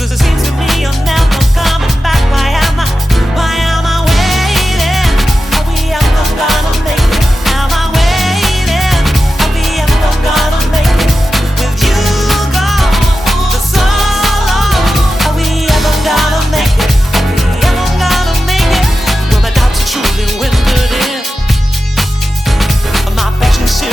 Cause it's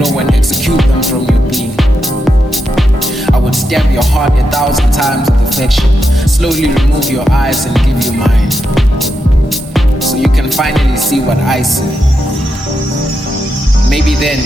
and execute them from your being. I would stab your heart a thousand times with affection. Slowly remove your eyes and give you mine. So you can finally see what I see. Maybe then,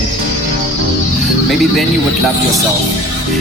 maybe then you would love yourself.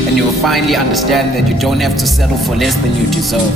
And you will finally understand that you don't have to settle for less than you deserve.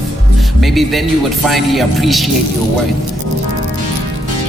Maybe then you would finally appreciate your worth.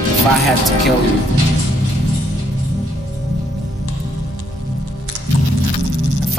If I had to kill you.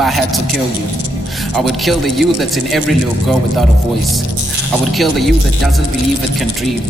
I had to kill you, I would kill the you that's in every little girl without a voice. I would kill the you that doesn't believe it can dream.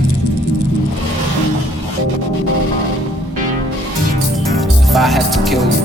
If I had to kill you.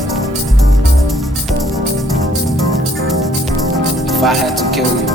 If I had to kill you.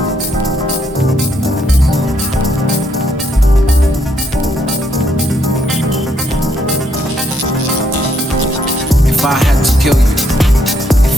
If I had to kill you.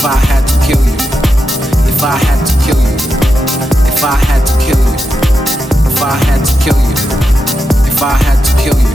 If I had to kill you. If I had to kill you. If I had to kill you. If I had to kill you. If I had to kill you.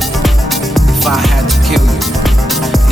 If I had to kill you.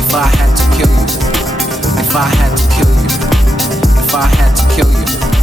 If I had to kill you. If I had to kill you. If I had to kill you.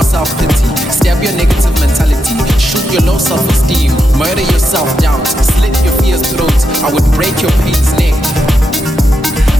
I your self pity, stab your negative mentality, shoot your low self esteem, murder your self doubt, slit your fear's throat. I would break your pain's neck.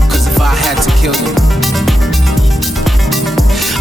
Cause if I had to kill you,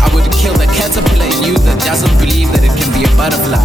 I would kill the caterpillar in you that doesn't believe that it can be a butterfly.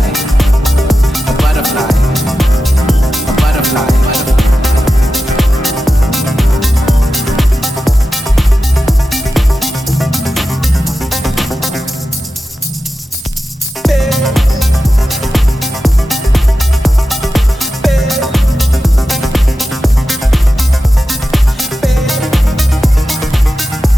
A butterfly. A butterfly. butterfly.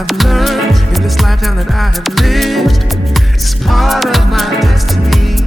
have learned in this lifetime that I have lived is part of my destiny.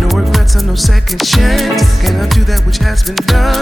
No regrets and no second chance. Can I do that which has been done?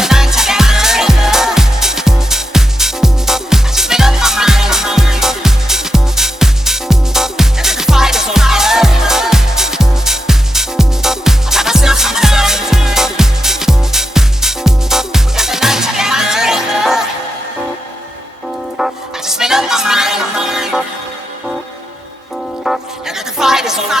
just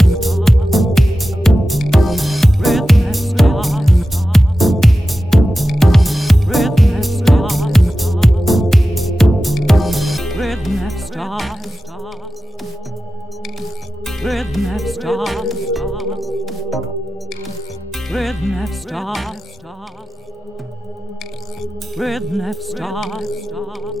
stars.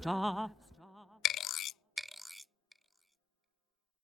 Star.